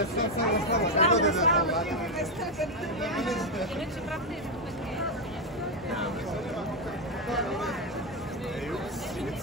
Simit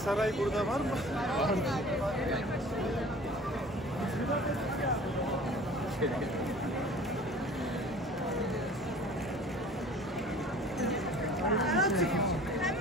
saray burada var mı? Var mı?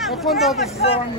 Kapan da adı size var mı?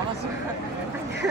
Ama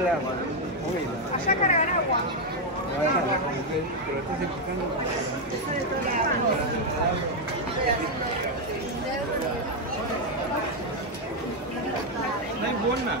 la carga Allá agua. No hay buena.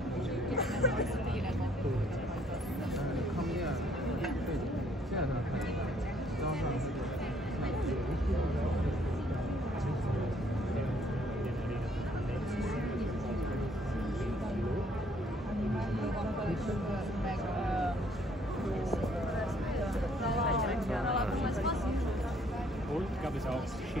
was all shifty.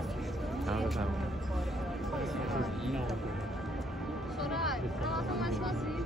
How was that one? No. Chorar. Ela tá mais vazia.